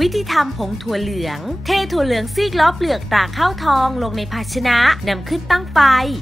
วิธีทำผงถั่วเหลือง เทถั่วเหลืองซีกล้อเปลือกตราข้าวทองลงในภาชนะนำขึ้นตั้งไฟ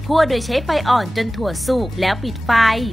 คั่วโดยใช้ไฟอ่อนจนถั่วสุกแล้วปิดไฟ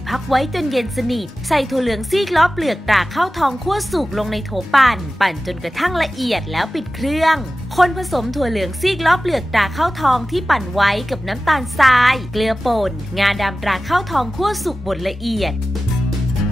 พักไว้จนเย็นสนิท ใส่ถั่วเหลืองซีกล้อเปลือกตราข้าวทองคั่วสุกลงในโถปั่น ปั่นจนกระทั่งละเอียดแล้วปิดเครื่องคนผสมถั่วเหลืองซีกล้อเปลือกตราข้าวทองที่ปั่นไว้กับน้ำตาลทราย เกลือป่น งาดำตราข้าวทองคั่วสุกบดละเอียด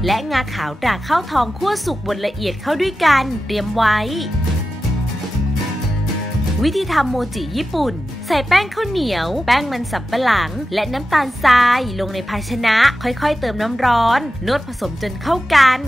และงาขาวตราข้าวทองคั่วสุกบดละเอียดเข้าด้วยกันเตรียมไว้ วิธีทำโมจิญี่ปุ่น ใส่แป้งข้าวเหนียว แป้งมันสับปะหลัง และน้ำตาลทรายลงในภาชนะ ค่อยๆ เติมน้ำร้อน นวดผสมจนเข้ากัน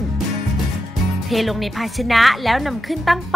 เทลงในภาชนะแล้วนำขึ้นตั้งไฟ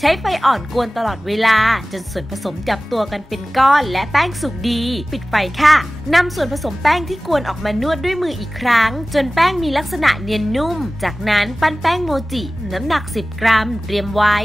ใช้ไฟอ่อนกวนตลอดเวลา จนส่วนผสมจับตัวกันเป็นก้อนและแป้งสุกดี ปิดไฟค่ะนำส่วนผสมแป้งที่กวนออกมานวดด้วยมืออีกครั้ง จนแป้งมีลักษณะเนียนนุ่ม จากนั้นปั้นแป้งโมจิน้ำหนัก 10 กรัม เตรียมไว้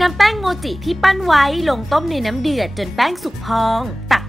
นำแป้งโมจิที่ปั้นไว้ลงต้มในน้ำเดือดจนแป้งสุกพอง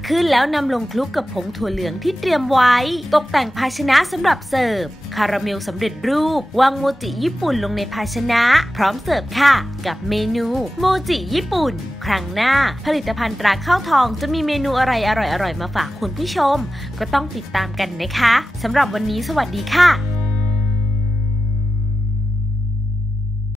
ขึ้นแล้วนำลงคลุกกับผงถั่วเหลืองที่เตรียมไว้ ตกแต่งภาชนะสำหรับเสิร์ฟ คาราเมลสำเร็จรูป วางโมจิญี่ปุ่นลงในภาชนะ พร้อมเสิร์ฟค่ะ กับเมนูโมจิญี่ปุ่น ครั้งหน้า ผลิตภัณฑ์ตราข้าวทองจะมีเมนูอะไรอร่อยๆมาฝากคุณผู้ชม ก็ต้องติดตามกันนะคะสำหรับวันนี้สวัสดีค่ะ